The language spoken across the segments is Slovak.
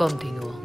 Continuo.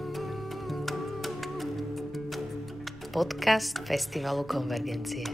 Podcast Festivalu Konvergencie.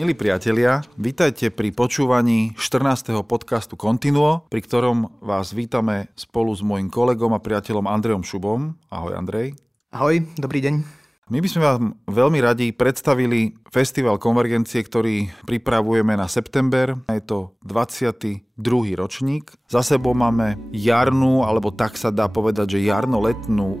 Milí priatelia, vítajte pri počúvaní 14. podcastu Continuo, pri ktorom vás vítame spolu s mojim kolegom a priateľom Andrejom Šubom. Ahoj Andrej. Ahoj, dobrý deň. My by sme vám veľmi radi predstavili festival Konvergencie, ktorý pripravujeme na september. Je to 22. ročník. Za sebou máme jarnú, alebo tak sa dá povedať, že jarno-letnú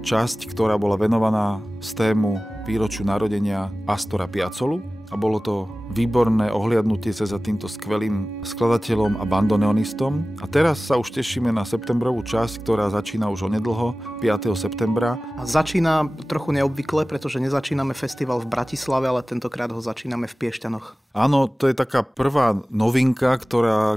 časť, ktorá bola venovaná z tému výročiu narodenia Astora Piacolu a bolo to výborné ohliadnutie sa za týmto skvelým skladateľom a bandoneonistom. A teraz sa už tešíme na septembrovú časť, ktorá začína už onedlho, 5. septembra. A začína trochu neobvykle, pretože nezačíname festival v Bratislave, ale tentokrát ho začíname v Piešťanoch. Áno, to je taká prvá novinka, ktorá,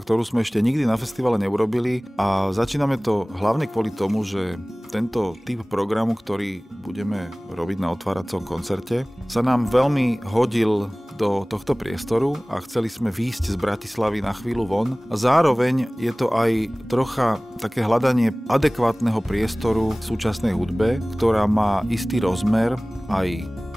ktorú sme ešte nikdy na festivale neurobili a začíname to hlavne kvôli tomu, že tento typ programu, ktorý budeme robiť na otváracom koncerte, sa nám veľmi hodil do tohto priestoru a chceli sme výjsť z Bratislavy na chvíľu von. Zároveň je to aj trocha také hľadanie adekvátneho priestoru v súčasnej hudbe, ktorá má istý rozmer aj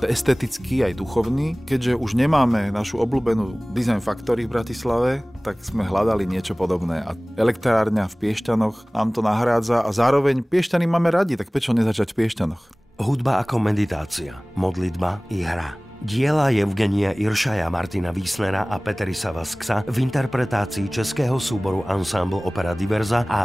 estetický aj duchovný. Keďže už nemáme našu obľúbenú Design Factory v Bratislave, tak sme hľadali niečo podobné. A elektrárňa v Piešťanoch nám to nahrádza a zároveň Piešťany máme radi, tak prečo nezačať v Piešťanoch? Hudba ako meditácia, modlitba i hra. Diela Evgenia Iršaja, Martina Wiesnera a Peterisa Vasksa v interpretácii českého súboru Ensemble Opera Diverza a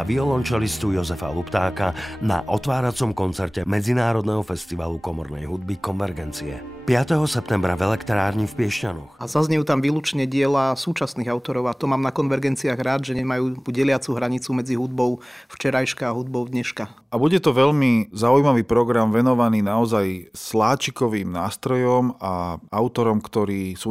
violončelistu Jozefa Luptáka na otváracom koncerte Medzinárodného festivalu komornej hudby Konvergencie. 5. septembra v elektrárni v Piešťanoch. A zaznejú tam výlučne diela súčasných autorov a to mám na konvergenciách rád, že nemajú deliacu hranicu medzi hudbou včerajška a hudbou dneška. A bude to veľmi zaujímavý program venovaný naozaj sláčikovým nástrojom a autorom, ktorí sú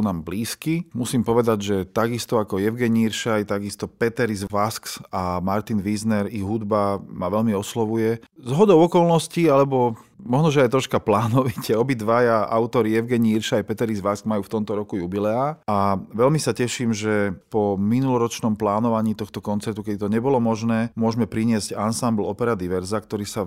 nám blízky. Musím povedať, že takisto ako Evgení Iršaj, takisto Peteris Vasks a Martin Wiesner, ich hudba ma veľmi oslovuje. Z hodou okolností, alebo možno, že aj troška plánovite. Obidvaja autori Evgení Irša aj Peter Izvásk majú v tomto roku jubilea a veľmi sa teším, že po minuloročnom plánovaní tohto koncertu, keď to nebolo možné, môžeme priniesť ensemble Opera Diverza, ktorý sa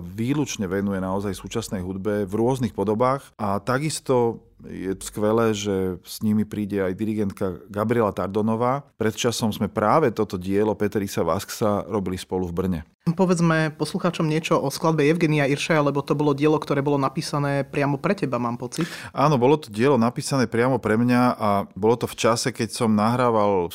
výlučne venuje naozaj súčasnej hudbe v rôznych podobách a takisto je skvelé, že s nimi príde aj dirigentka Gabriela Tardonová. Pred časom sme práve toto dielo Peterisa Vasksa robili spolu v Brne. Povedzme poslucháčom niečo o skladbe Evgenia Iršaja, lebo to bolo dielo, ktoré bolo napísané priamo pre teba, mám pocit. Áno, bolo to dielo napísané priamo pre mňa a bolo to v čase, keď som nahrával v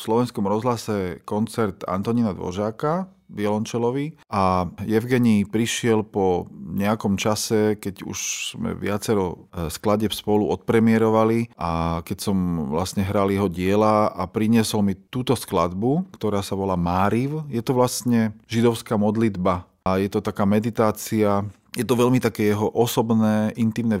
slovenskom rozhlase koncert Antonína Dvožáka, violončelovi a Evgení prišiel po nejakom čase, keď už sme viacero e, skladeb spolu odpremierovali a keď som vlastne hral jeho diela a priniesol mi túto skladbu, ktorá sa volá Máriv. Je to vlastne židovská modlitba a je to taká meditácia je to veľmi také jeho osobné, intimné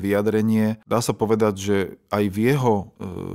vyjadrenie. Dá sa povedať, že aj v jeho e,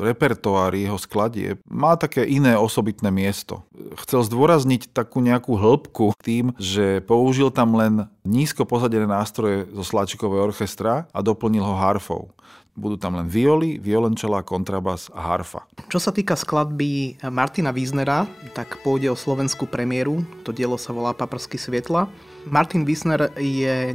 repertoári, jeho skladie má také iné osobitné miesto. Chcel zdôrazniť takú nejakú hĺbku tým, že použil tam len nízko posadené nástroje zo Sláčikovej orchestra a doplnil ho harfou. Budú tam len violy, violončela, kontrabas a harfa. Čo sa týka skladby Martina Wiesnera, tak pôjde o slovenskú premiéru. To dielo sa volá Paprsky svietla. Martin Wiesner je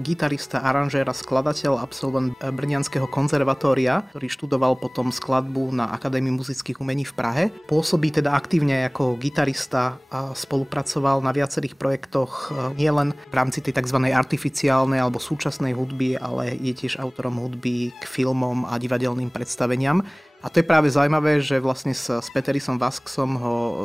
gitarista, aranžér a skladateľ, absolvent Brnianského konzervatória, ktorý študoval potom skladbu na Akadémii muzických umení v Prahe. Pôsobí teda aktívne ako gitarista a spolupracoval na viacerých projektoch e, nielen v rámci tej tzv. artificiálnej alebo súčasnej hudby, ale je tiež autorom hudby k filmom a divadelným predstaveniam. A to je práve zaujímavé, že vlastne s, s Peterisom Vasksom ho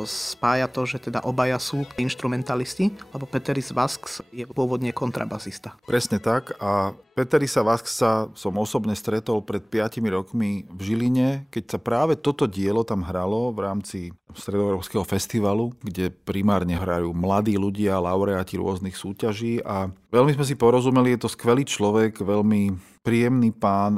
spája to, že teda obaja sú instrumentalisti, lebo Peteris Vasks je pôvodne kontrabasista. Presne tak. A Peterisa Vasksa som osobne stretol pred 5 rokmi v Žiline, keď sa práve toto dielo tam hralo v rámci Stredoeurópskeho festivalu, kde primárne hrajú mladí ľudia, laureáti rôznych súťaží. A veľmi sme si porozumeli, je to skvelý človek, veľmi príjemný pán,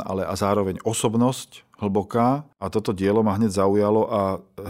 ale a zároveň osobnosť, hlboká a toto dielo ma hneď zaujalo a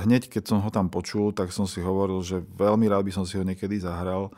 hneď keď som ho tam počul, tak som si hovoril, že veľmi rád by som si ho niekedy zahral.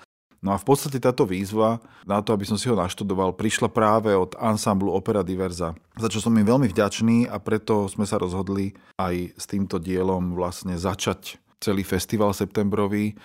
No a v podstate táto výzva na to, aby som si ho naštudoval, prišla práve od ansamblu Opera Diverza, za čo som im veľmi vďačný a preto sme sa rozhodli aj s týmto dielom vlastne začať celý festival septembrový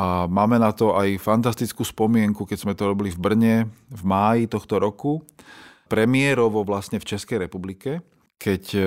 a máme na to aj fantastickú spomienku, keď sme to robili v Brne v máji tohto roku. Premiérovo vlastne v Českej republike, keď e,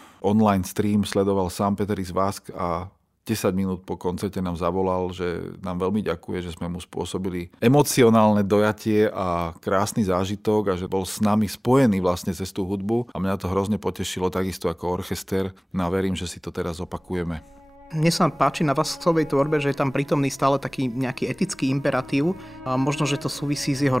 online stream sledoval sám Peteris Vask a 10 minút po koncerte nám zavolal, že nám veľmi ďakuje, že sme mu spôsobili emocionálne dojatie a krásny zážitok a že bol s nami spojený vlastne cez tú hudbu a mňa to hrozne potešilo takisto ako orchester. No a verím, že si to teraz opakujeme. Mne sa páči na Vaskovej tvorbe, že je tam prítomný stále taký nejaký etický imperatív. A možno, že to súvisí s jeho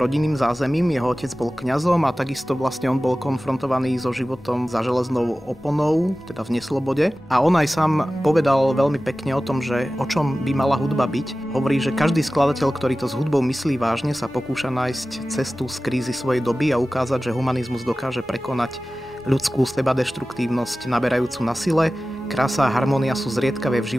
rodinným zázemím. Jeho otec bol kňazom a takisto vlastne on bol konfrontovaný so životom za železnou oponou, teda v neslobode. A on aj sám povedal veľmi pekne o tom, že o čom by mala hudba byť. Hovorí, že každý skladateľ, ktorý to s hudbou myslí vážne, sa pokúša nájsť cestu z krízy svojej doby a ukázať, že humanizmus dokáže prekonať ľudskú sebadeštruktívnosť naberajúcu na sile. Krása a harmónia sú zriedkavé v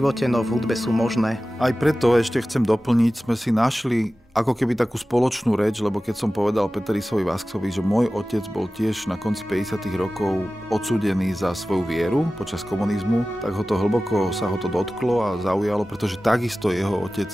živote, no v hudbe sú možné. Aj preto ešte chcem doplniť, sme si našli ako keby takú spoločnú reč, lebo keď som povedal Peterisovi Vasksovi, že môj otec bol tiež na konci 50. rokov odsudený za svoju vieru počas komunizmu, tak ho to hlboko sa ho to dotklo a zaujalo, pretože takisto jeho otec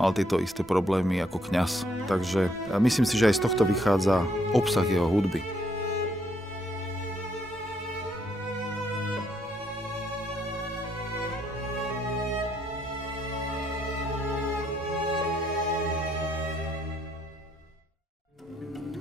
mal tieto isté problémy ako kňaz. Takže myslím si, že aj z tohto vychádza obsah jeho hudby.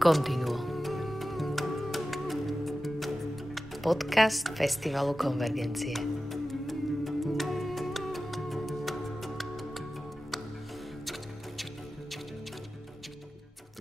Continuo. Podcast Festivalu Konvergencie.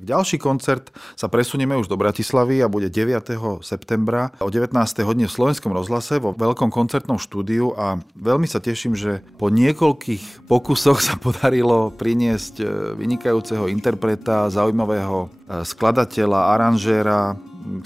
Ďalší koncert sa presunieme už do Bratislavy a bude 9. septembra o 19. hodine v Slovenskom rozhlase vo veľkom koncertnom štúdiu a veľmi sa teším, že po niekoľkých pokusoch sa podarilo priniesť e, vynikajúceho interpreta, zaujímavého e, skladateľa, aranžéra,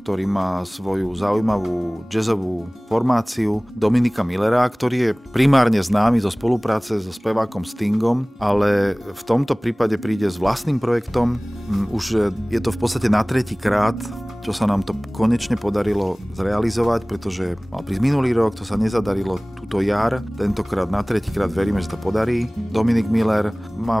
ktorý má svoju zaujímavú jazzovú formáciu Dominika Millera, ktorý je primárne známy zo spolupráce so spevákom Stingom, ale v tomto prípade príde s vlastným projektom. Mm, už je to v podstate na tretí krát, čo sa nám to konečne podarilo zrealizovať, pretože mal prísť minulý rok, to sa nezadarilo túto jar, tentokrát na tretíkrát veríme, že to podarí. Dominik Miller má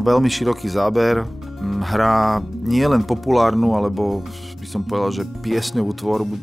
veľmi široký záber, hrá nielen populárnu, alebo by som povedal, že piesňovú tvorbu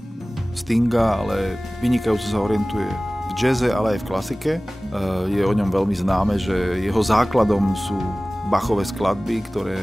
Stinga, ale vynikajúco sa orientuje v jazze, ale aj v klasike. E, je o ňom veľmi známe, že jeho základom sú Bachové skladby, ktoré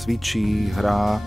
cvičí, hrá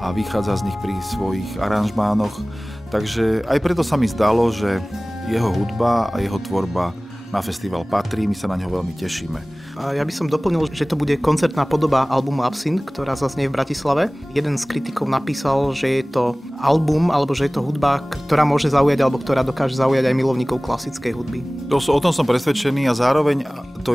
a vychádza z nich pri svojich aranžmánoch. Takže aj preto sa mi zdalo, že jeho hudba a jeho tvorba na festival patrí, my sa na neho veľmi tešíme. A ja by som doplnil, že to bude koncertná podoba albumu Absint, ktorá zaznie v Bratislave. Jeden z kritikov napísal, že je to album, alebo že je to hudba, ktorá môže zaujať, alebo ktorá dokáže zaujať aj milovníkov klasickej hudby. To, o tom som presvedčený a zároveň to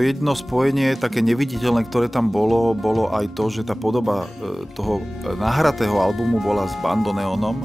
jedno spojenie, také neviditeľné, ktoré tam bolo, bolo aj to, že tá podoba e, toho nahratého albumu bola s bandoneonom,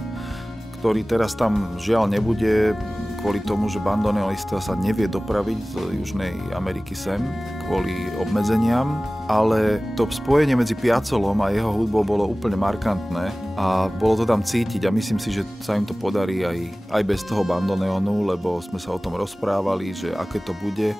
ktorý teraz tam žiaľ nebude kvôli tomu, že bandoneonista sa nevie dopraviť z Južnej Ameriky sem kvôli obmedzeniam, ale to spojenie medzi Piacolom a jeho hudbou bolo úplne markantné a bolo to tam cítiť a myslím si, že sa im to podarí aj, aj bez toho bandoneonu, lebo sme sa o tom rozprávali, že aké to bude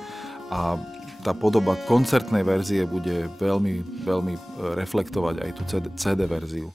a tá podoba koncertnej verzie bude veľmi, veľmi reflektovať aj tú CD, CD verziu.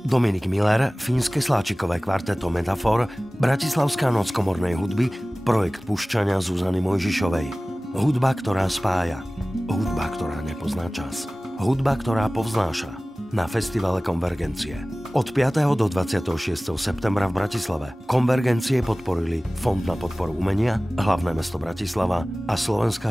Dominik Miller, fínske sláčikové kvarteto Metafor, Bratislavská noc komornej hudby, projekt pušťania Zuzany Mojžišovej. Hudba, ktorá spája. Hudba, ktorá nepozná čas. Hudba, ktorá povznáša. Na festivale Konvergencie. Od 5. do 26. septembra v Bratislave Konvergencie podporili Fond na podporu umenia, hlavné mesto Bratislava a Slovenská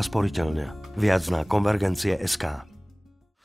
sporiteľňa. Viac na konvergencie SK.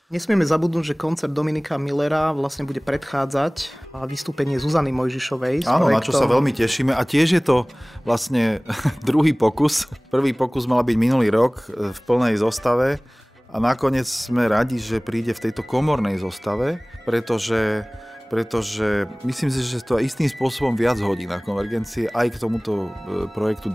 Nesmieme zabudnúť, že koncert Dominika Millera vlastne bude predchádzať vystúpenie Zuzany Mojžišovej. Áno, projektom... na čo sa veľmi tešíme. A tiež je to vlastne druhý pokus. Prvý pokus mala byť minulý rok e, v plnej zostave a nakoniec sme radi, že príde v tejto komornej zostave, pretože pretože myslím si, že to istým spôsobom viac hodí na konvergencie aj k tomuto e, projektu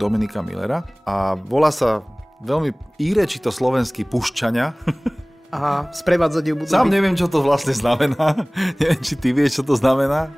Dominika Millera. A volá sa veľmi írečito slovenský Pušťania. a sprevádzať ju budú... Sám neviem, čo to vlastne znamená. neviem, či ty vieš, čo to znamená.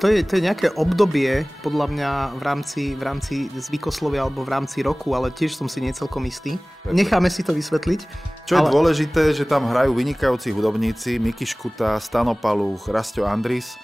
to, je, to je nejaké obdobie, podľa mňa v rámci, v rámci zvykoslovia alebo v rámci roku, ale tiež som si necelkom istý. Necháme si to vysvetliť. Čo ale... je dôležité, že tam hrajú vynikajúci hudobníci Miki Škuta, Stano Paluch, Rastio Andris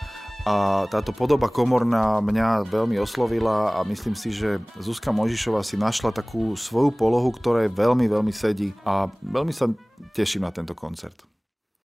a táto podoba komorná mňa veľmi oslovila a myslím si, že Zuzka Možišová si našla takú svoju polohu, ktorá veľmi, veľmi sedí a veľmi sa teším na tento koncert.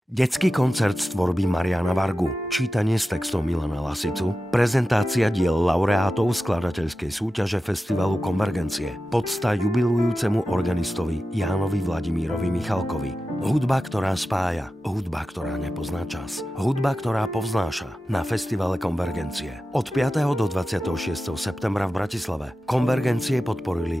Detský koncert z tvorby Mariana Vargu, čítanie s textom Milana Lasicu, prezentácia diel laureátov skladateľskej súťaže Festivalu Konvergencie, podsta jubilujúcemu organistovi Jánovi Vladimírovi Michalkovi. Hudba, ktorá spája, hudba, ktorá nepozná čas, hudba, ktorá povznáša na Festivale Konvergencie. Od 5. do 26. septembra v Bratislave. Konvergencie podporili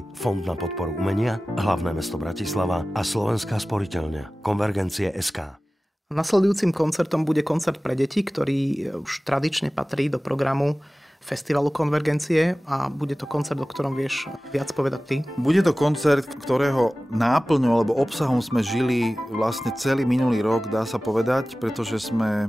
Fond na podporu umenia, hlavné mesto Bratislava a Slovenská sporiteľňa Konvergencie SK. Nasledujúcim koncertom bude koncert pre deti, ktorý už tradične patrí do programu Festivalu Konvergencie a bude to koncert, o ktorom vieš viac povedať ty. Bude to koncert, ktorého náplňou alebo obsahom sme žili vlastne celý minulý rok, dá sa povedať, pretože sme e,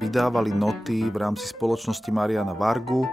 vydávali noty v rámci spoločnosti Mariana Vargu,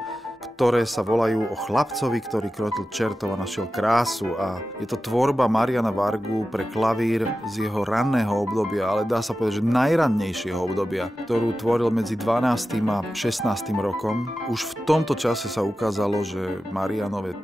ktoré sa volajú o chlapcovi, ktorý krotil čertov a našiel krásu a je to tvorba Mariana Vargu pre klavír z jeho ranného obdobia, ale dá sa povedať, že najrannejšieho obdobia, ktorú tvoril medzi 12. a 16. rokom. Už v tomto čase sa ukázalo, že Marianové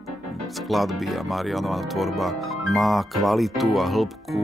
skladby a Marianová tvorba má kvalitu a hĺbku.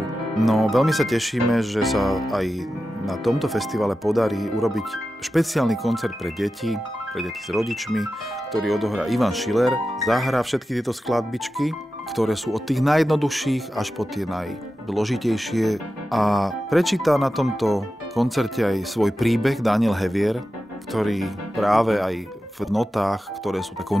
No veľmi sa tešíme, že sa aj na tomto festivale podarí urobiť špeciálny koncert pre deti, pre deti s rodičmi, ktorý odohrá Ivan Schiller. Zahrá všetky tieto skladbičky, ktoré sú od tých najjednoduchších až po tie najdôležitejšie a prečíta na tomto koncerte aj svoj príbeh Daniel Hevier, ktorý práve aj v notách, ktoré sú takou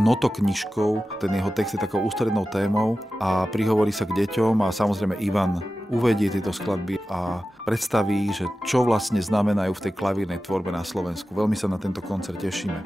notoknižkou, ten jeho text je takou ústrednou témou a prihovorí sa k deťom a samozrejme Ivan uvedie tieto skladby a predstaví, že čo vlastne znamenajú v tej klavírnej tvorbe na Slovensku. Veľmi sa na tento koncert tešíme.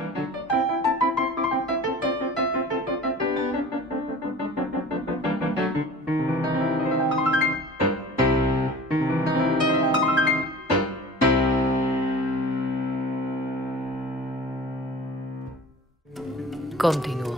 Continuo.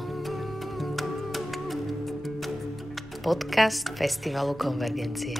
Podcast Festivalu Konvergencie.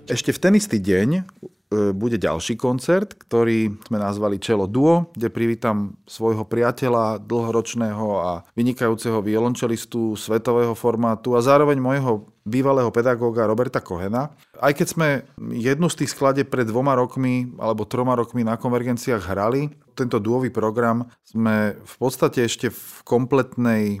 Ešte v ten istý deň E, bude ďalší koncert, ktorý sme nazvali Čelo Duo, kde privítam svojho priateľa, dlhoročného a vynikajúceho violončelistu svetového formátu a zároveň môjho bývalého pedagóga Roberta Kohena. Aj keď sme jednu z tých sklade pred dvoma rokmi alebo troma rokmi na konvergenciách hrali, tento duový program sme v podstate ešte v kompletnej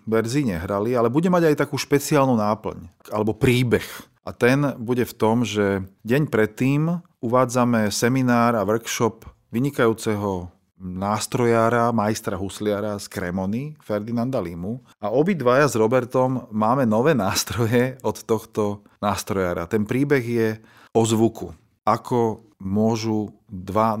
verzii nehrali, ale bude mať aj takú špeciálnu náplň alebo príbeh. A ten bude v tom, že deň predtým uvádzame seminár a workshop vynikajúceho nástrojára, majstra husliara z Kremony, Ferdinanda Limu. A obidvaja s Robertom máme nové nástroje od tohto nástrojára. Ten príbeh je o zvuku. Ako môžu dva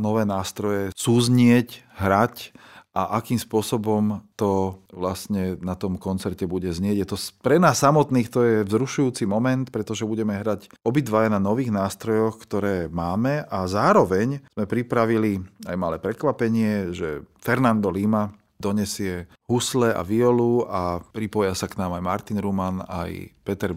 nové nástroje súznieť, hrať a akým spôsobom to vlastne na tom koncerte bude znieť. Je to pre nás samotných to je vzrušujúci moment, pretože budeme hrať obidvaja na nových nástrojoch, ktoré máme a zároveň sme pripravili aj malé prekvapenie, že Fernando Lima donesie husle a violu a pripoja sa k nám aj Martin Ruman, aj Peter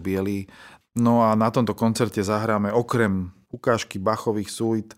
Bielý. No a na tomto koncerte zahráme okrem ukážky Bachových sújt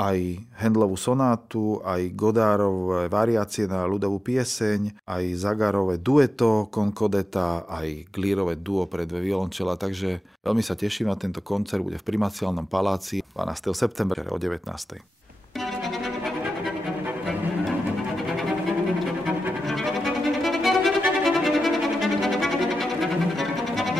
aj Hendlovú sonátu, aj Godárové variácie na ľudovú pieseň, aj Zagarové dueto, Konkodeta, aj Glírové duo pre dve violončela, takže veľmi sa teším na tento koncert, bude v Primaciálnom paláci 12. septembra o 19.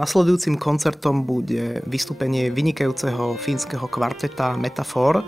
nasledujúcim koncertom bude vystúpenie vynikajúceho fínskeho kvarteta Metafor,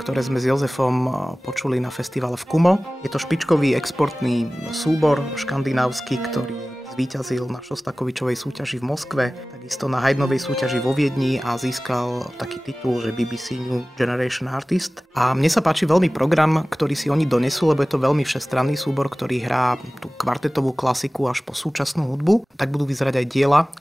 ktoré sme s Jozefom počuli na festivale v Kumo. Je to špičkový exportný súbor škandinávsky, ktorý zvíťazil na Šostakovičovej súťaži v Moskve, takisto na Haydnovej súťaži vo Viedni a získal taký titul, že BBC New Generation Artist. A mne sa páči veľmi program, ktorý si oni donesú, lebo je to veľmi všestranný súbor, ktorý hrá tú kvartetovú klasiku až po súčasnú hudbu. Tak budú vyzerať aj diela,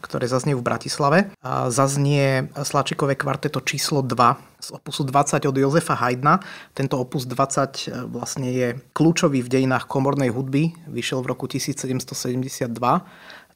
ktoré zaznie v Bratislave. Zaznie Slačikové kvarteto číslo 2 z opusu 20 od Jozefa Haydna. Tento opus 20 e, vlastne je kľúčový v dejinách komornej hudby, vyšiel v roku 1772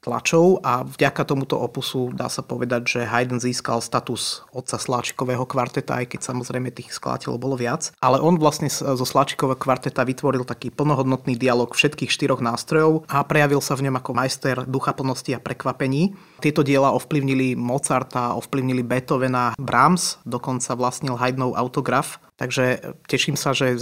tlačov a vďaka tomuto opusu dá sa povedať, že Haydn získal status otca Sláčikového kvarteta, aj keď samozrejme tých skladateľov bolo viac. Ale on vlastne zo Sláčikového kvarteta vytvoril taký plnohodnotný dialog všetkých štyroch nástrojov a prejavil sa v ňom ako majster ducha plnosti a prekvapení. Tieto diela ovplyvnili Mozarta, ovplyvnili Beethovena, Brahms, dokonca vlastnil Haydnov autograf Takže teším sa, že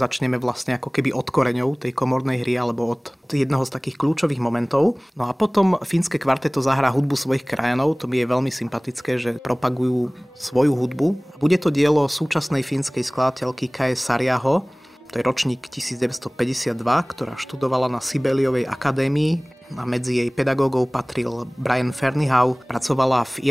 začneme vlastne ako keby od koreňov tej komornej hry alebo od jedného z takých kľúčových momentov. No a potom fínske kvarteto zahrá hudbu svojich krajanov, to mi je veľmi sympatické, že propagujú svoju hudbu. Bude to dielo súčasnej fínskej skladateľky Kaje Sariaho, to je ročník 1952, ktorá študovala na Sibeliovej akadémii a medzi jej pedagógov patril Brian Fernihau. Pracovala v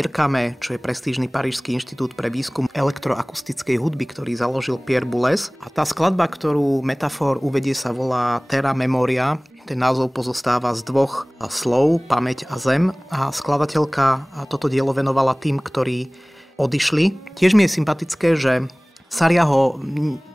IRKAME, čo je prestížny parížský inštitút pre výskum elektroakustickej hudby, ktorý založil Pierre Boulez. A tá skladba, ktorú Metafor uvedie, sa volá Terra Memoria. Ten názov pozostáva z dvoch slov, pamäť a zem. A skladateľka toto dielo venovala tým, ktorí odišli. Tiež mi je sympatické, že Saria ho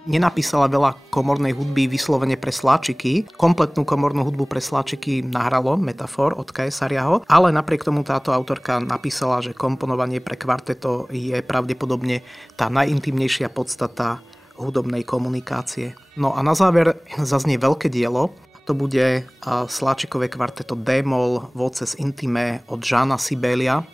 nenapísala veľa komornej hudby vyslovene pre sláčiky. Kompletnú komornú hudbu pre sláčiky nahralo Metafor od K. Sariaho, ale napriek tomu táto autorka napísala, že komponovanie pre kvarteto je pravdepodobne tá najintimnejšia podstata hudobnej komunikácie. No a na záver zaznie veľké dielo, to bude Sláčikové kvarteto D-moll Voces Intime od Žána Sibelia.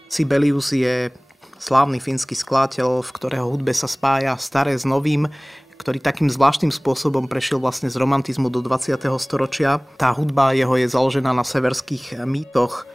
Sibelius je slávny fínsky skladateľ, v ktorého hudbe sa spája staré s novým, ktorý takým zvláštnym spôsobom prešiel vlastne z romantizmu do 20. storočia. Tá hudba jeho je založená na severských mýtoch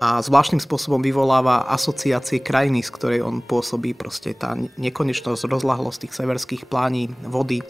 a zvláštnym spôsobom vyvoláva asociácie krajiny, z ktorej on pôsobí, proste tá nekonečnosť, rozlahlosť tých severských plání, vody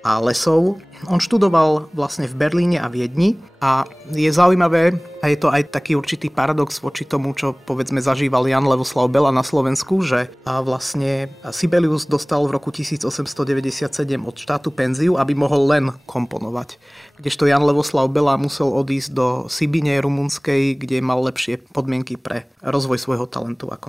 a lesov. On študoval vlastne v Berlíne a Viedni a je zaujímavé, a je to aj taký určitý paradox voči tomu, čo povedzme zažíval Jan Levoslav Bela na Slovensku, že vlastne Sibelius dostal v roku 1897 od štátu penziu, aby mohol len komponovať. Kdežto Jan Levoslav Bela musel odísť do Sibine rumunskej, kde mal lepšie podmienky pre rozvoj svojho talentu ako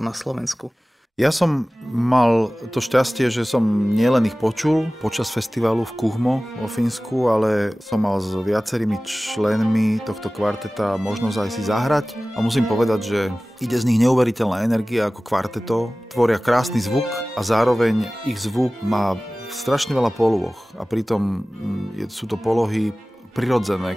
na Slovensku. Ja som mal to šťastie, že som nielen ich počul počas festivalu v Kuhmo vo Fínsku, ale som mal s viacerými členmi tohto kvarteta možnosť aj si zahrať. A musím povedať, že ide z nich neuveriteľná energia ako kvarteto, tvoria krásny zvuk a zároveň ich zvuk má strašne veľa poloh a pritom mm, sú to polohy prirodzené,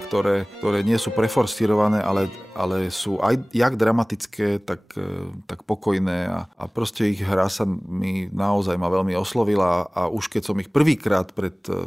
ktoré, ktoré nie sú preforstírované, ale, ale sú aj jak dramatické, tak, e, tak pokojné a, a proste ich hra sa mi naozaj ma veľmi oslovila a už keď som ich prvýkrát pred e,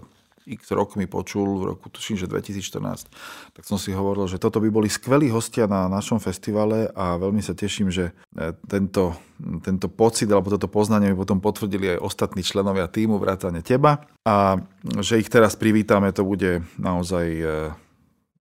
x rokmi počul, v roku tuším, že 2014, tak som si hovoril, že toto by boli skvelí hostia na našom festivale a veľmi sa teším, že e, tento, tento pocit alebo toto poznanie mi potom potvrdili aj ostatní členovia týmu, vrátane teba a že ich teraz privítame, to bude naozaj e,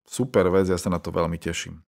super vec, ja sa na to veľmi teším.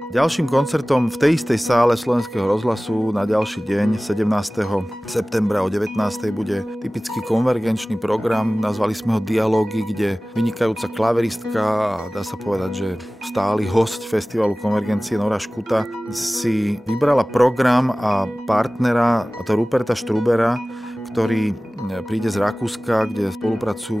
Ďalším koncertom v tej istej sále Slovenského rozhlasu na ďalší deň 17. septembra o 19. bude typický konvergenčný program. Nazvali sme ho Dialógy, kde vynikajúca klaveristka a dá sa povedať, že stály host festivalu Konvergencie Nora Škuta si vybrala program a partnera, a to Ruperta Štrubera, ktorý príde z Rakúska, kde spolupracujú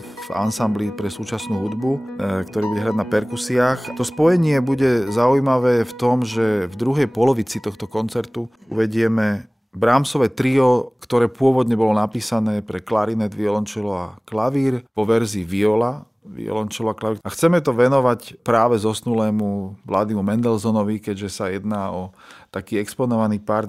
v ansambli pre súčasnú hudbu, e, ktorý bude hrať na perkusiách. To spojenie bude zaujímavé v tom, že v druhej polovici tohto koncertu uvedieme Brahmsové trio, ktoré pôvodne bolo napísané pre klarinet, violončelo a klavír po verzii viola, violončelo a klavír. A chceme to venovať práve zosnulému Vladimu Mendelsonovi, keďže sa jedná o taký exponovaný part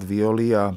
violy a e,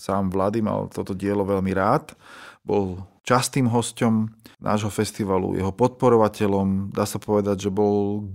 sám Vlady mal toto dielo veľmi rád. Bol častým hostom nášho festivalu, jeho podporovateľom. Dá sa povedať, že bol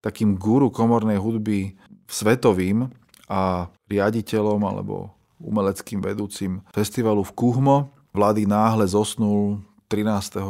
takým guru komornej hudby svetovým a riaditeľom alebo umeleckým vedúcim festivalu v Kuhmo. Vlády náhle zosnul 13.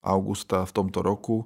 augusta v tomto roku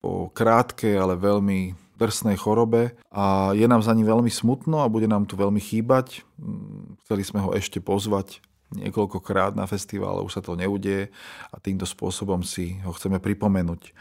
po krátkej, ale veľmi drsnej chorobe a je nám za ním veľmi smutno a bude nám tu veľmi chýbať. Mm, chceli sme ho ešte pozvať niekoľkokrát na festival, už sa to neudeje a týmto spôsobom si ho chceme pripomenúť.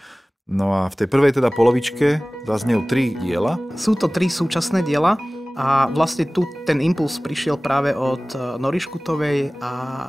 No a v tej prvej teda polovičke zaznejú tri diela. Sú to tri súčasné diela a vlastne tu ten impuls prišiel práve od eh, Nori Škutovej a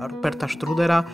Ruperta Štrudera,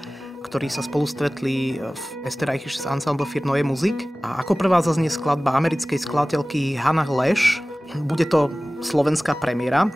ktorí sa spolu stretli v Esterreichisches Ensemble für Neue Musik. A ako prvá zaznie skladba americkej skladateľky Hannah Lesch. Bude to slovenská premiéra.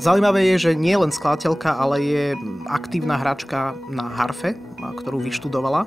Zaujímavé je, že nie len skladateľka, ale je aktívna hračka na harfe, ktorú vyštudovala.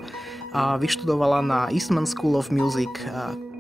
A vyštudovala na Eastman School of Music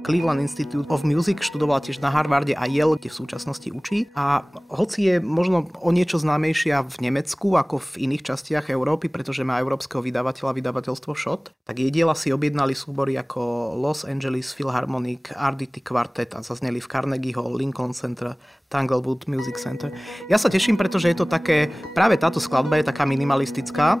Cleveland Institute of Music, študovala tiež na Harvarde a Yale, kde v súčasnosti učí. A hoci je možno o niečo známejšia v Nemecku ako v iných častiach Európy, pretože má európskeho vydavateľa vydavateľstvo SHOT, tak jej diela si objednali súbory ako Los Angeles Philharmonic, RDT Quartet a zazneli v Carnegie Hall, Lincoln Center, Tanglewood Music Center. Ja sa teším, pretože je to také, práve táto skladba je taká minimalistická,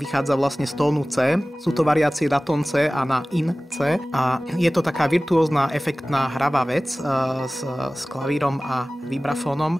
vychádza vlastne z tónu C, sú to variácie na tón C a na in C. A je to taká virtuózna, efektná hravá vec uh, s, s klavírom a vibrafónom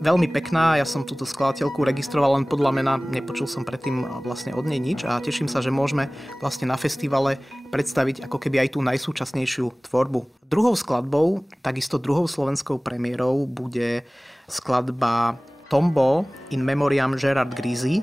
veľmi pekná, ja som túto skladateľku registroval len podľa mena, nepočul som predtým vlastne od nej nič a teším sa, že môžeme vlastne na festivale predstaviť ako keby aj tú najsúčasnejšiu tvorbu. Druhou skladbou, takisto druhou slovenskou premiérou bude skladba Tombo in memoriam Gerard Grizy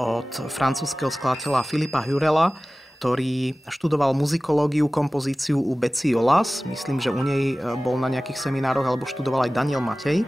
od francúzského skladateľa Filipa Hurela, ktorý študoval muzikológiu, kompozíciu u Betsy Olas. Myslím, že u nej e, bol na nejakých seminároch alebo študoval aj Daniel Matej.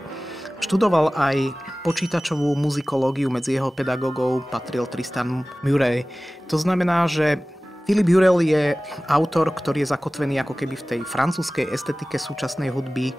Študoval aj počítačovú muzikológiu, medzi jeho pedagógov patril Tristan Murray. To znamená, že Philip Jurel je autor, ktorý je zakotvený ako keby v tej francúzskej estetike súčasnej hudby.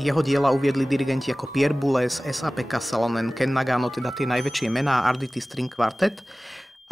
Jeho diela uviedli dirigenti ako Pierre Boulez, S.A.P. Salonen, Ken Nagano, teda tie najväčšie mená, Arditi String Quartet.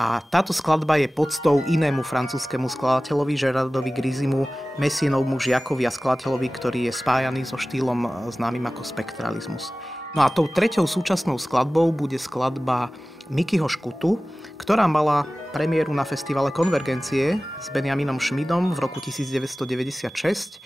A táto skladba je podstou inému francúzskému skladateľovi Gerardovi Grizimu, Messienovmu žiakovi a skladateľovi, ktorý je spájaný so štýlom e, známym ako spektralizmus. No a tou treťou súčasnou skladbou bude skladba Mikyho Škutu, ktorá mala premiéru na festivale Konvergencie s Benjaminom Šmidom v roku 1996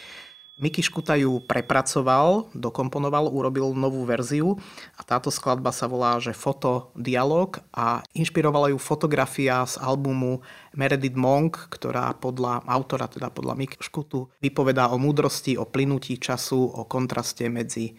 Miky Škuta ju prepracoval, dokomponoval, urobil novú verziu a táto skladba sa volá, že Foto Dialog a inšpirovala ju fotografia z albumu Meredith Monk, ktorá podľa autora, teda podľa Miky Škutu, vypovedá o múdrosti, o plynutí času, o kontraste medzi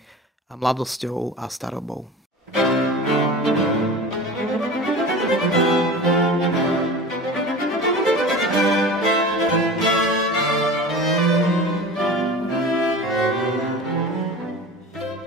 mladosťou a starobou.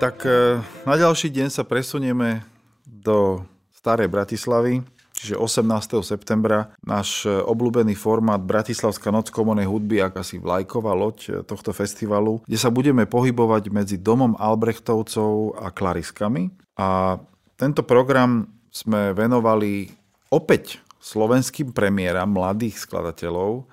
Tak e, na ďalší deň sa presunieme do starej Bratislavy, čiže 18. septembra. Náš e, obľúbený formát Bratislavská noc komonej hudby, akási vlajková loď e, tohto festivalu, kde sa budeme pohybovať medzi domom Albrechtovcov a Klariskami. A tento program sme venovali opäť slovenským premiéram mladých skladateľov,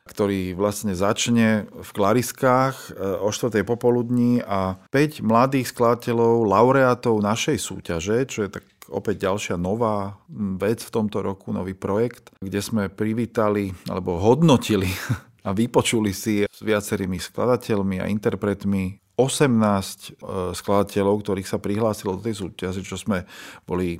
ktorý vlastne začne v Klariskách e, o 4. popoludní a 5 mladých skladateľov, laureátov našej súťaže, čo je tak opäť ďalšia nová vec v tomto roku, nový projekt, kde sme privítali alebo hodnotili a vypočuli si s viacerými skladateľmi a interpretmi 18 e, skladateľov, ktorých sa prihlásilo do tej súťaže, čo sme boli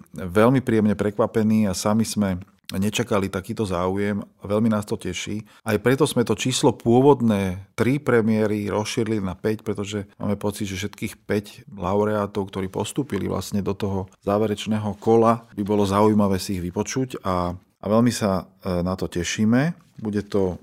veľmi príjemne prekvapení a sami sme nečakali takýto záujem a veľmi nás to teší. Aj preto sme to číslo pôvodné 3 premiéry rozšírili na 5, pretože máme pocit, že všetkých 5 laureátov, ktorí postúpili vlastne do toho záverečného kola, by bolo zaujímavé si ich vypočuť a, a veľmi sa e, na to tešíme. Bude to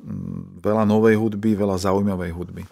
veľa novej hudby, veľa zaujímavej hudby.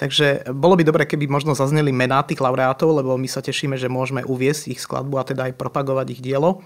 Takže bolo by dobre, keby možno zazneli mená tých laureátov, lebo my sa tešíme, že môžeme uviesť ich skladbu a teda aj propagovať ich dielo.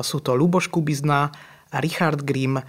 Sú to Luboš Kubizna, Richard Grimm,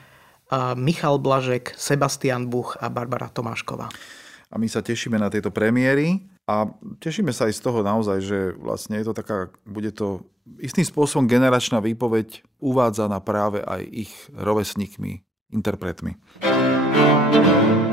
Michal Blažek, Sebastian Buch a Barbara Tomášková. A my sa tešíme na tieto premiéry a tešíme sa aj z toho naozaj, že vlastne je to taká, bude to istým spôsobom generačná výpoveď uvádzaná práve aj ich rovesníkmi, interpretmi. thank you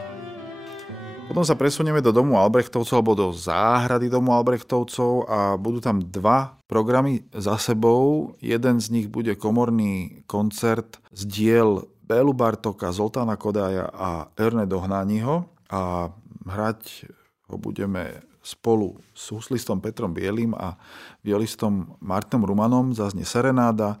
Potom sa presunieme do domu Albrechtovcov alebo do záhrady domu Albrechtovcov a budú tam dva programy za sebou. Jeden z nich bude komorný koncert z diel Bélu Bartoka, Zoltána Kodája a Erne Dohnányho a hrať ho budeme spolu s huslistom Petrom Bielým a violistom Martinom Rumanom. Zaznie Serenáda,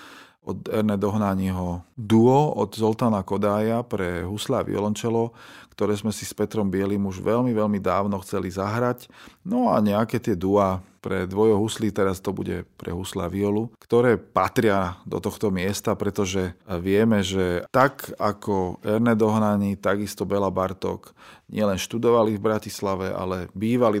od Erne Dohnányho duo od Zoltána Kodája pre husla a violončelo, ktoré sme si s Petrom Bielým už veľmi, veľmi dávno chceli zahrať. No a nejaké tie dua pre dvojo huslí, teraz to bude pre husla violu, ktoré patria do tohto miesta, pretože vieme, že tak ako Erne Dohnání, takisto Bela Bartok nielen študovali v Bratislave, ale bývali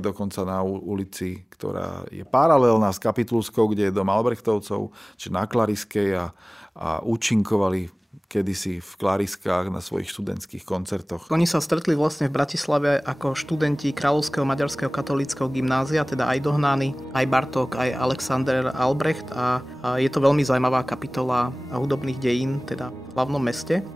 dokonca na ulici, ktorá je paralelná s Kapitulskou, kde je dom Albrechtovcov, či na Klariskej a, a účinkovali kedysi v Klariskách na svojich študentských koncertoch. Oni sa stretli vlastne v Bratislave ako študenti Kráľovského maďarského katolického gymnázia, teda aj Dohnány, aj Bartok, aj Alexander Albrecht a, a je to veľmi zaujímavá kapitola hudobných dejín, teda v hlavnom meste,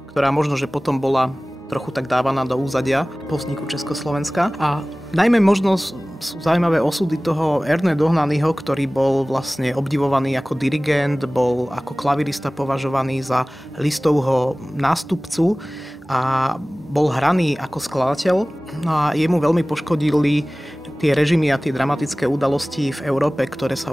ktorá možno, že potom bola trochu tak dávaná do úzadia po vzniku Československa. A najmä možno sú zaujímavé osudy toho Erne Dohnanyho, ktorý bol vlastne obdivovaný ako dirigent, bol ako klavirista považovaný za listovho nástupcu a bol hraný ako skladateľ. No a jemu veľmi poškodili tie režimy a tie dramatické udalosti v Európe, ktoré sa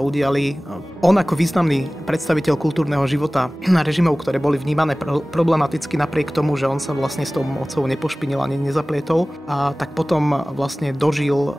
udiali. On ako významný predstaviteľ kultúrneho života na režimov, ktoré boli vnímané problematicky napriek tomu, že on sa vlastne s tou mocou nepošpinil ani nezaplietol, a tak potom vlastne dožil e,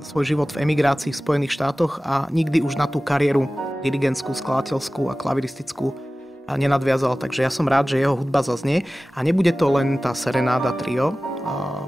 svoj život v emigrácii v Spojených štátoch a nikdy už na tú kariéru dirigentskú, skladateľskú a klaviristickú nenadviazal, takže ja som rád, že jeho hudba zaznie a nebude to len tá Serenáda trio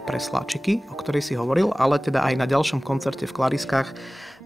pre sláčiky, o ktorej si hovoril, ale teda aj na ďalšom koncerte v Klariskách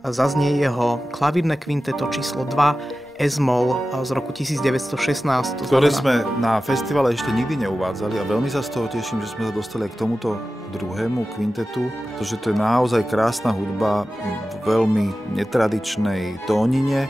zaznie jeho klavírne kvinteto číslo 2 Esmol z roku 1916. Ktoré znamená... sme na festivale ešte nikdy neuvádzali a veľmi sa z toho teším, že sme sa dostali k tomuto druhému kvintetu, pretože to je naozaj krásna hudba v veľmi netradičnej tónine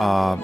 a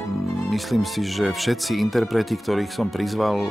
myslím si, že všetci interpreti, ktorých som prizval e,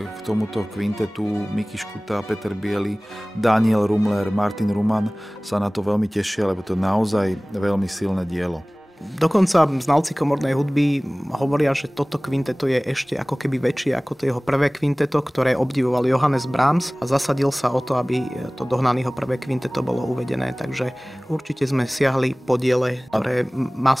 k tomuto kvintetu, Miky Škuta, Peter Bieli, Daniel Rumler, Martin Ruman, sa na to veľmi tešia, lebo to je naozaj veľmi silné dielo. Dokonca znalci komornej hudby hovoria, že toto kvinteto je ešte ako keby väčšie ako to jeho prvé kvinteto, ktoré obdivoval Johannes Brahms a zasadil sa o to, aby to dohnaného prvé kvinteto bolo uvedené. Takže určite sme siahli po diele, ktoré má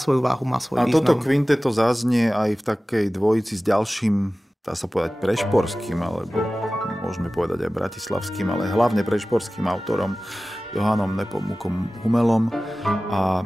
svoju váhu, má svoj a význam. A toto kvinteto zaznie aj v takej dvojici s ďalším, dá sa povedať, prešporským, alebo môžeme povedať aj bratislavským, ale hlavne prešporským autorom Johanom Nepomukom Humelom a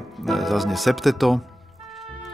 zaznie Septeto,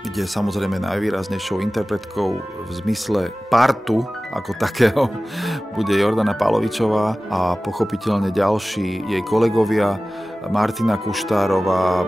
kde samozrejme najvýraznejšou interpretkou v zmysle partu ako takého bude Jordana Palovičová a pochopiteľne ďalší jej kolegovia Martina Kuštárová,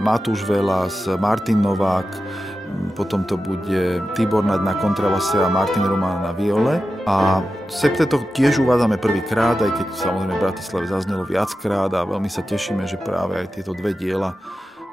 Matúš Velas, Martin Novák, potom to bude Tibor na kontrabase a Martin Roman na viole. A septeto tiež uvádzame prvýkrát, aj keď samozrejme v Bratislave zaznelo viackrát a veľmi sa tešíme, že práve aj tieto dve diela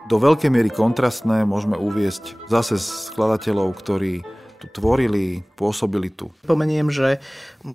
do veľkej miery kontrastné môžeme uviesť zase skladateľov, ktorí tu tvorili, pôsobili tu. Pomeniem, že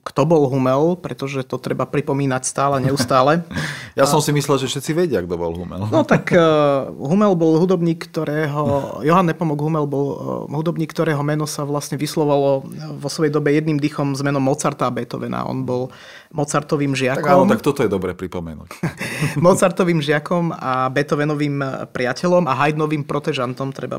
kto bol Humel, pretože to treba pripomínať stále, neustále. ja som si myslel, že všetci vedia, kto bol Humel. No tak uh, Humel bol hudobník, ktorého, Johan Nepomok Humel bol uh, hudobník, ktorého meno sa vlastne vyslovalo vo svojej dobe jedným dýchom s menom Mozarta a Beethovena. On bol Mozartovým žiakom. Tak áno, tak toto je dobre pripomenúť. Mozartovým žiakom a Beethovenovým priateľom a Haydnovým protežantom, treba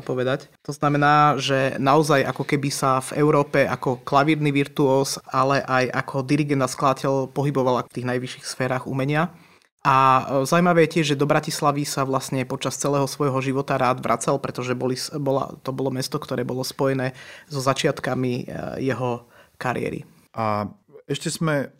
povedať. To znamená, že naozaj ako keby sa v Európe ako klavírny virtuós, ale aj ako dirigent a skladateľ pohyboval v tých najvyšších sférach umenia. A e, zaujímavé je tiež, že do Bratislavy sa vlastne počas celého svojho života rád vracal, pretože boli, bola, to bolo mesto, ktoré bolo spojené so začiatkami e, jeho kariéry. A ešte sme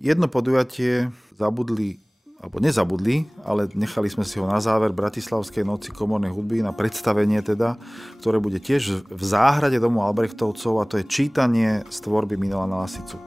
jedno podujatie zabudli alebo nezabudli, ale nechali sme si ho na záver Bratislavskej noci komornej hudby na predstavenie teda, ktoré bude tiež v záhrade domu Albrechtovcov a to je čítanie z tvorby Milana Lasicu.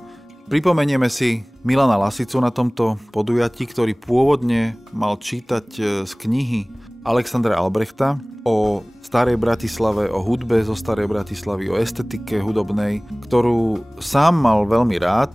Pripomenieme si Milana Lasicu na tomto podujatí, ktorý pôvodne mal čítať e, z knihy Alexandra Albrechta o starej Bratislave, o hudbe zo starej Bratislavy, o estetike hudobnej, ktorú sám mal veľmi rád,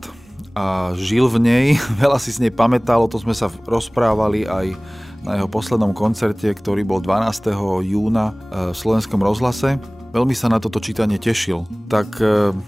a žil v nej, veľa si z nej pamätal, o tom sme sa rozprávali aj na jeho poslednom koncerte, ktorý bol 12. júna v slovenskom rozhlase. Veľmi sa na toto čítanie tešil. Tak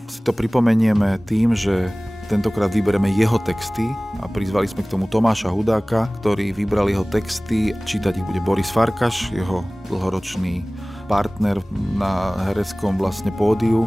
si to pripomenieme tým, že tentokrát vyberieme jeho texty a prizvali sme k tomu Tomáša Hudáka, ktorý vybral jeho texty. Čítať ich bude Boris Farkaš, jeho dlhoročný partner na hereckom vlastne pódiu.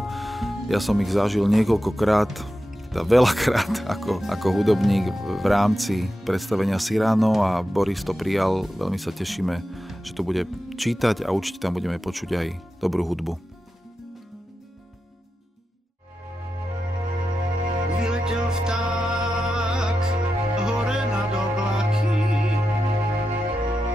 Ja som ich zažil niekoľkokrát, veľakrát ako, ako hudobník v rámci predstavenia Sirano a Boris to prijal. Veľmi sa tešíme, že to bude čítať a určite tam budeme počuť aj dobrú hudbu.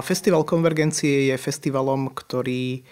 Festival Konvergencie je festivalom, ktorý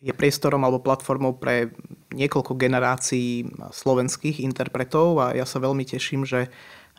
je priestorom alebo platformou pre niekoľko generácií slovenských interpretov a ja sa veľmi teším, že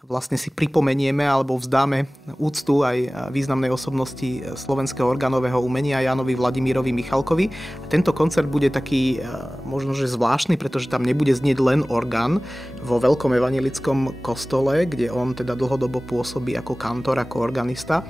vlastne si pripomenieme alebo vzdáme úctu aj významnej osobnosti slovenského organového umenia Janovi Vladimírovi Michalkovi. A tento koncert bude taký e, možno, že zvláštny, pretože tam nebude znieť len orgán vo veľkom evangelickom kostole, kde on teda dlhodobo pôsobí ako kantor, ako organista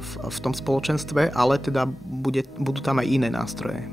v, v tom spoločenstve, ale teda bude, budú tam aj iné nástroje.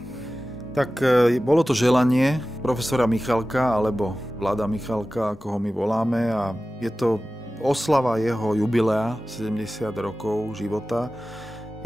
Tak e, bolo to želanie profesora Michalka, alebo vláda Michalka, ako ho my voláme a je to oslava jeho jubilea 70 rokov života.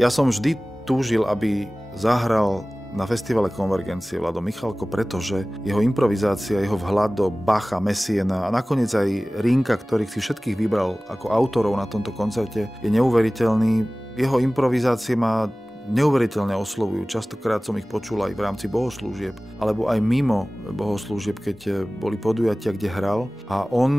Ja som vždy túžil, aby zahral na festivale Konvergencie Vlado Michalko, pretože jeho improvizácia, jeho vhľad do Bacha, Messiena a nakoniec aj Rinka, ktorých si všetkých vybral ako autorov na tomto koncerte, je neuveriteľný. Jeho improvizácie ma neuveriteľne oslovujú. Častokrát som ich počul aj v rámci bohoslúžieb, alebo aj mimo bohoslúžieb, keď boli podujatia, kde hral. A on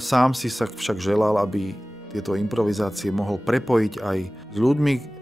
sám si sa však želal, aby tieto improvizácie mohol prepojiť aj s ľuďmi,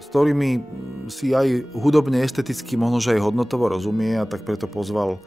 s ktorými si aj hudobne, esteticky, možno že aj hodnotovo rozumie a tak preto pozval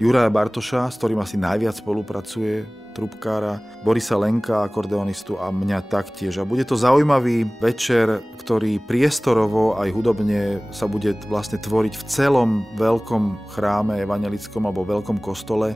Juraja Bartoša, s ktorým asi najviac spolupracuje, trubkára, Borisa Lenka, akordeonistu a mňa taktiež. A bude to zaujímavý večer, ktorý priestorovo aj hudobne sa bude vlastne tvoriť v celom veľkom chráme evangelickom alebo veľkom kostole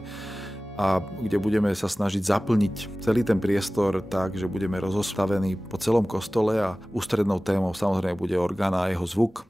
a kde budeme sa snažiť zaplniť celý ten priestor tak, že budeme rozostavení po celom kostole a ústrednou témou samozrejme bude orgán a jeho zvuk.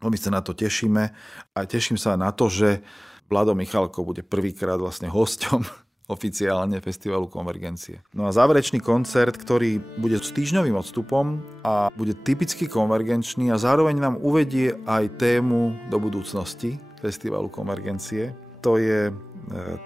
My sa na to tešíme a teším sa na to, že Vlado Michalko bude prvýkrát vlastne hosťom oficiálne festivalu Konvergencie. No a záverečný koncert, ktorý bude s týždňovým odstupom a bude typicky konvergenčný a zároveň nám uvedie aj tému do budúcnosti festivalu Konvergencie. To je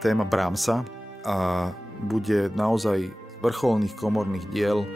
téma Brahmsa a bude naozaj vrcholných komorných diel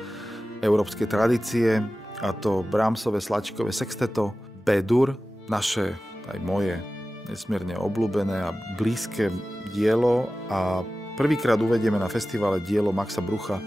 európskej tradície a to Brahmsové slačkové sexteto B-dur, naše aj moje nesmierne obľúbené a blízke dielo. A prvýkrát uvedieme na festivale dielo Maxa Brucha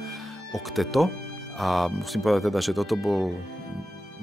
Okteto. A musím povedať teda, že toto bol,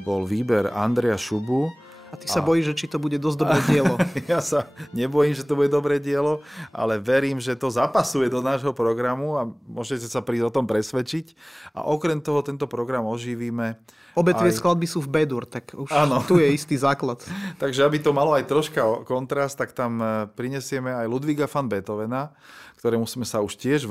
bol výber Andrea Šubu, a ty sa a... bojíš, že či to bude dosť dobré dielo. ja sa nebojím, že to bude dobré dielo, ale verím, že to zapasuje do nášho programu a môžete sa prísť o tom presvedčiť. A okrem toho tento program oživíme. Obe tie aj... skladby sú v Bedur, tak už ano. tu je istý základ. Takže aby to malo aj troška kontrast, tak tam e, prinesieme aj Ludviga van Beethovena, ktorému sme sa už tiež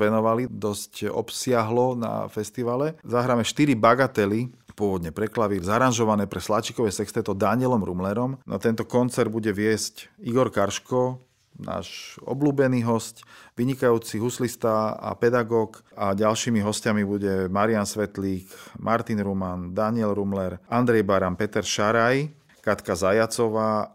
venovali dosť obsiahlo na festivale. Zahráme 4 bagately, pôvodne pre klavír, zaranžované pre slačikové sexteto Danielom Rumlerom. Na tento koncert bude viesť Igor Karško, náš obľúbený host, vynikajúci huslista a pedagóg a ďalšími hostiami bude Marian Svetlík, Martin Ruman, Daniel Rumler, Andrej Baran, Peter Šaraj, Katka Zajacová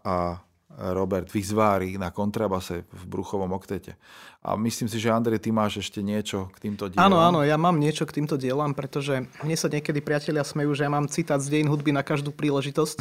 a Robert Vizvári na kontrabase v Bruchovom oktete. A myslím si, že Andrej, ty máš ešte niečo k týmto dielom. Áno, áno, ja mám niečo k týmto dielom, pretože mne sa niekedy priatelia smejú, že ja mám citát z dejin hudby na každú príležitosť.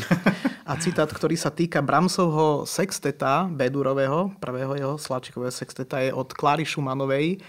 A citát, ktorý sa týka Bramsovho sexteta, Bedurového, prvého jeho sláčikového sexteta, je od Kláry Šumanovej,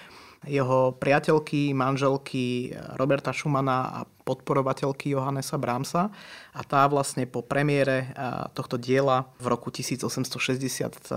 jeho priateľky, manželky Roberta Schumana a podporovateľky Johannesa Brahmsa. A tá vlastne po premiére tohto diela v roku 1860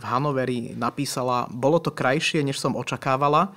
v Hanoveri napísala Bolo to krajšie, než som očakávala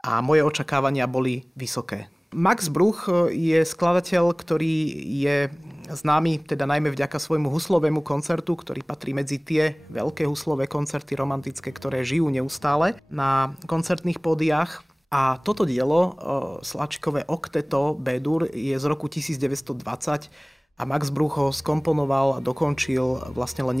a moje očakávania boli vysoké. Max Bruch je skladateľ, ktorý je známy teda najmä vďaka svojmu huslovému koncertu, ktorý patrí medzi tie veľké huslové koncerty romantické, ktoré žijú neustále na koncertných pódiách. A toto dielo, Slačkové okteto B-dur, je z roku 1920 a Max Bruch ho skomponoval a dokončil vlastne len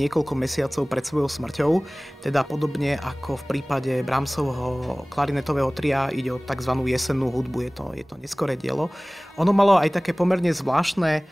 niekoľko mesiacov pred svojou smrťou. Teda podobne ako v prípade Brahmsovho klarinetového tria ide o tzv. jesennú hudbu, je to, je to neskoré dielo. Ono malo aj také pomerne zvláštne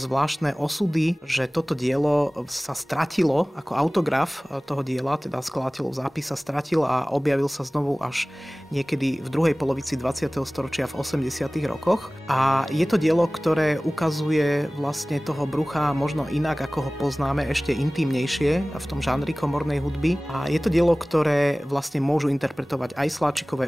zvláštne osudy, že toto dielo sa stratilo ako autograf toho diela, teda skladateľov zápis sa stratil a objavil sa znovu až niekedy v druhej polovici 20. storočia v 80. rokoch. A je to dielo, ktoré ukazuje vlastne toho brucha možno inak, ako ho poznáme, ešte intimnejšie v tom žánri komornej hudby. A je to dielo, ktoré vlastne môžu interpretovať aj sláčikové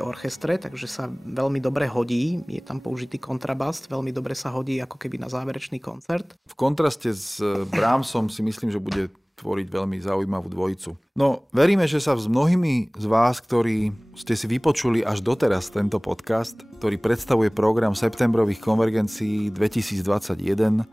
orchestre, takže sa veľmi dobre hodí. Je tam použitý kontrabas, veľmi dobre sa hodí ako keby na záverečný koncert. V kontraste s Brahmsom si myslím, že bude tvoriť veľmi zaujímavú dvojicu. No, veríme, že sa s mnohými z vás, ktorí ste si vypočuli až doteraz tento podcast, ktorý predstavuje program septembrových konvergencií 2021, e,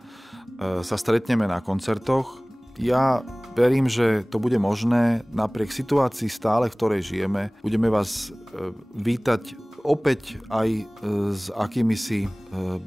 sa stretneme na koncertoch. Ja verím, že to bude možné napriek situácii stále, v ktorej žijeme. Budeme vás e, vítať opäť aj e, s akými si e,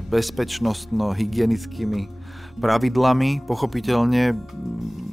bezpečnostno-hygienickými pravidlami. Pochopiteľne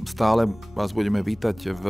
stále vás budeme vítať v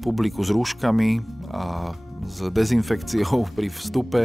publiku s rúškami a s dezinfekciou pri vstupe.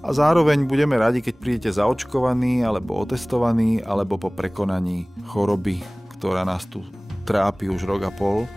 A zároveň budeme radi, keď prídete zaočkovaní, alebo otestovaní, alebo po prekonaní choroby, ktorá nás tu trápi už rok a pol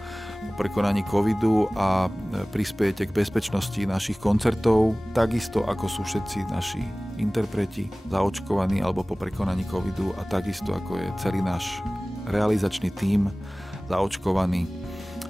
o prekonaní covidu a e, prispiejete k bezpečnosti našich koncertov, takisto ako sú všetci naši interpreti zaočkovaní alebo po prekonaní covidu a takisto ako je celý náš realizačný tím zaočkovaný. E,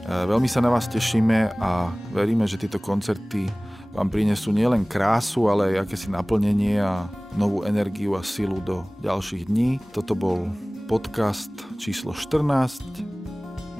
veľmi sa na vás tešíme a veríme, že tieto koncerty vám prinesú nielen krásu, ale aj akési naplnenie a novú energiu a silu do ďalších dní. Toto bol podcast číslo 14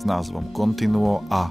s názvom Continuo a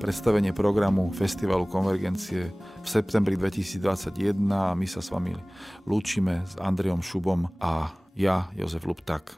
predstavenie programu Festivalu Konvergencie v septembri 2021 a my sa s vami lúčime s Andrejom Šubom a ja, Jozef Luptak.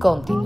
Continuo